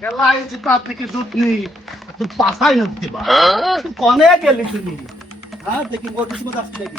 খেলায় জিতা থেকে জুটনি তুই পাসাই হতে বা। তুই কনে গেলি তুমি? হ্যাঁ দেখি মোর কিছু আসছে দেখি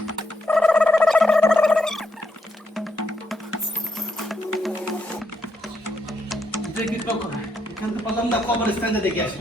দেখি তো এখান থেকে বললাম না কবর স্ট্যান্ডে দেখে আসি।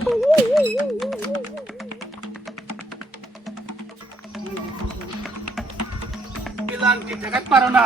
পিলানকে ঠেকাতে পারো না?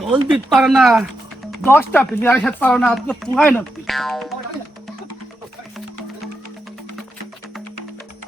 গোল দিতে পারো না। দশটা প্লেয়ার সাথে পারো না। পুরাই না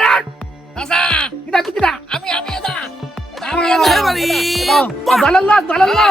রে তুই আমি বাড়ি দালাল্লাহ দালাল্লাহ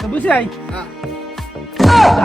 তো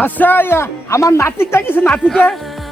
আচ্ছা আমার নাতিক ডাকিছে নাতিকে?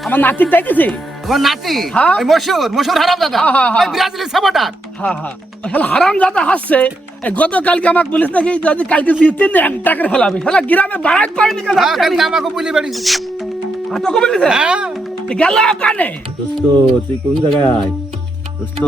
আমার নাতিক ডাকিছে? আমার নাতি? হ্যাঁ? মশুর মশুর হারাম দাদা। হ্যাঁ, হ্যাঁ, হ্যাঁ। ওই ব্রাজিলের সাপোর্টার হ্যাঁ হ্যাঁ। হারাম জাদা হাসছে। গতকালকে আমাকে বলিস নাকি যদি কালকে জিতে নেন টাকা ফেলাবে। হেলা গ্রামে বাড়াইতে হ্যাঁ কালকে আমাকে বলি বাড়ি। হাতো কবে হ্যাঁ। গেল কানে দোস্ত তুই কোন জায়গায় দোস্ত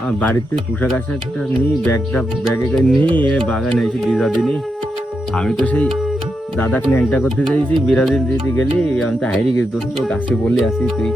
আমার বাড়িতে পোশাক আশাকটা নিয়ে ব্যাগটা ব্যাগে নিয়ে বাগানে এসে দিয়ে যাদিনি আমি তো সেই দাদাকে ন্যাংটা করতে চাইছি বিরাজিল দিতে গেলি আমি তো হারিয়ে গেছি। দোস্ত গাছে বলে আসি তুই।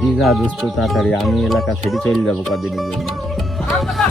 দীঘা দোস্ত তাড়াতাড়ি। আমি এলাকা ছেড়ে চলে যাব কদিনের জন্য।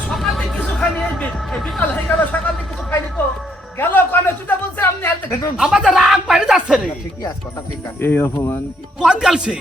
সকালে কিছু খাইনি বিকাল হয়ে গেল সকালে কিছু খাইনি তো। গেল কানে তুই বলছে আপনি আমাদের রাগ বাইরে যাচ্ছে রে। ঠিকই আছে কথা ঠিক আছে। এই অপমান। কোন গেলছে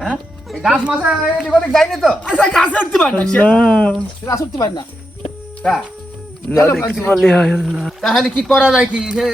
হ্যাঁ? গাছ মাছে এদিক ওদিক যায়নি তো? আচ্ছা গাছে উঠতে পারি না গাছে উঠতে পারি না। তা হয় তাহলে কি করা যায় কি? সে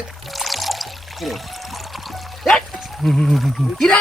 কি রে?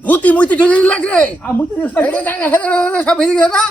ভূতি মুতি ঢুকে লাগ রে আমি তো এই যে জায়গা হেরে হেরে সব ভিজে গেছে না?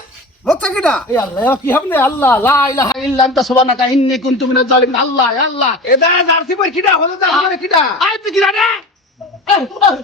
লোক থাকি না এই আল্লাহ কি হবে না? আল্লাহ লা ইলাহা ইল্লা আনতা সুবহানাকা ইন্নী কুনতু মিনাজ জালিমিন। আল্লাহ আল্লাহ। এটা জার্সি বই কিটা হলো যা হবে কিটা আই তুই কিরা রে।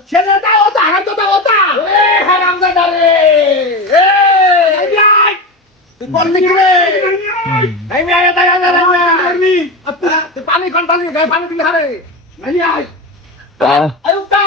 ছেলেটা ওটা হাতটা ওটা এ হারামজাদা রে। এ এই আই তুই বললি কি রে। এই মেয়ে এটা এটা করবি তুই পানি কোন পানি গায়ে পানি দিলে হারে। এই আই আই উঠা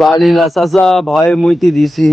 পারি না চাচা ভয়ে মুইতে দিছি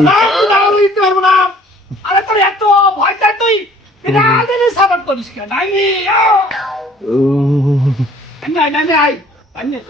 আরে তোর এত ভয়টা তুই এটা সাপোর্ট করিস কেন? আই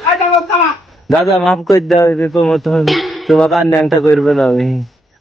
আই দাও দাও দাদা মাফ করে দাও এরকম মতন তোমাকে আর ন্যাংটা করবে না আমি।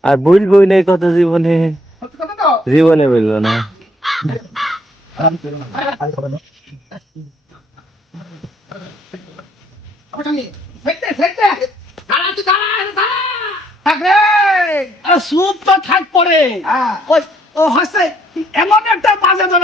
আর বলবই না কথা জীবনে। জীবনে বলব না। তো থাক পড়ে ওই ও হাসে।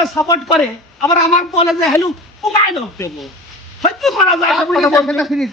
ধরে সাপোর্ট করে আবার আমার বলে যে হেলু উমায় লোক দেবো। সত্যি করা যায়?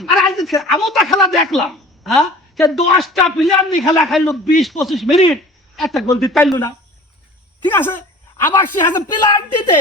আরে আজ খে- আমিও তো খেলা দেখলাম হ্যাঁ? সে দশটা প্লেয়ার নিয়ে খেলা খেললো বিশ পঁচিশ মিনিট। একটা গোল দিতে পারল না। ঠিক আছে? আবার সে হাসে প্লেয়ার দিতে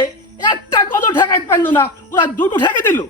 একটা কত ঠেকাইতে পারল না। ওরা দুটো ঠেকে দিল।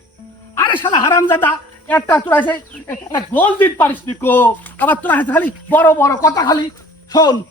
আরে শালা হারাম দাদা একটা তোরা এসে একটা গোল দিতে পারিস নি কো। আবার তোরা খালি বড় বড় কথা খালি। শোন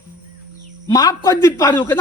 মাপ করে দিতে পারি ওকে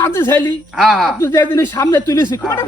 হ্যাঁ তুই যে জিনিস সামনে তুলিস খুব একটা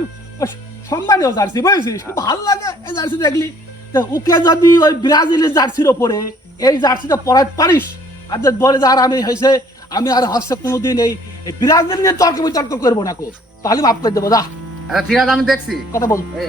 সম্মানীয় জার্সি বুঝেছিস? খুব ভালো লাগে এই জার্সি দেখলি। তা ওকে যদি ওই ব্রাজিলের জার্সির ওপরে এই জার্সিটা পরাতে পারিস আর যদি বলে যে আর আমি হয়েছে আমি আর হচ্ছে কোনোদিন এই এই ব্রাজিল নিয়ে তর্ক বিতর্ক করব না কো তাহলে মাফ করে দেবো দা আচ্ছা ঠিক আছে আমি দেখছি। কথা বল। এ,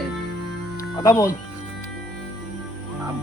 কথা বল।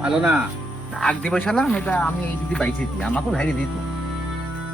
ভালো না। দিব সালাম এটা আমি এই যদি বাইছে দিই আমাকেও ভেঙে দিত।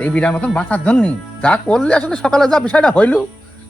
এই বিরার মতন বাঁচার জন্য যা করলি আসলে সকালে যা বিষয়টা হইল।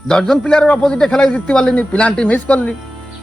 দশজন প্লেয়ারের অপোজিটে খেলায় জিততে পারলি প্লান্টি মিস করলি।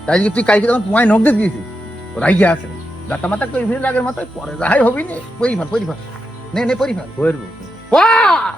তাই যদি তুই কালকে তখন তোমায় নখ দিয়ে দিয়েছিস। ও রাইগে আছে। যাতা মাতা কই ভিড় আগের মাথায় পরে যাই হবি নে পরিফার পরিফার নে নে পরিফার করব বাহ!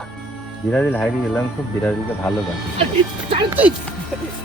বিরাজিল হারিয়ে গেলাম খুব বিরাজিলকে ভালোবাসি। তুই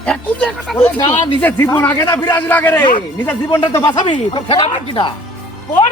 এখন একটা গালা, নিজের জীবন আগে না বিরাজ আগে রে। নিজের জীবনটা তো বাঁচাবি তোর খেলা মার কিনা পর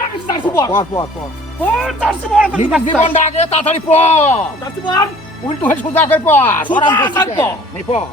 পর পর পর। পর পর জার্সি পর নিজের জীবনটা আগে তাড়াতাড়ি পর। জার্সি পর উল্টো হয়ে সোজা করে পর। সোজা করে পর। নে পর।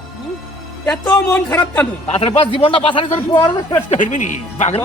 এত মন খারাপ কেন? তাছাড়া পাঁচ জীবনটা বাঁচানোর জন্য পর। শেষ করবি নি। পাগল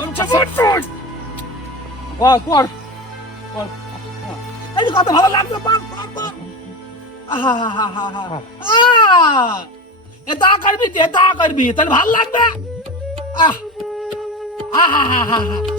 কর কর কর। এই যে কত ভালো লাগছে পান পান পান আহা হা হা হা হা। এটা করবি এটা করবি। তাহলে ভালো লাগবে। আহ! আহা হা হা হা।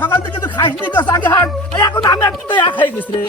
সকাল থেকে তো খাইস নি গাছ আগে হাট। এখন আমি একটু তো হয়ে গেছি রে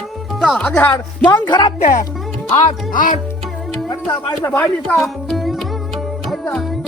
আগে হাট মন খারাপ দে হাট হাট বাড়ি যা বাড়ি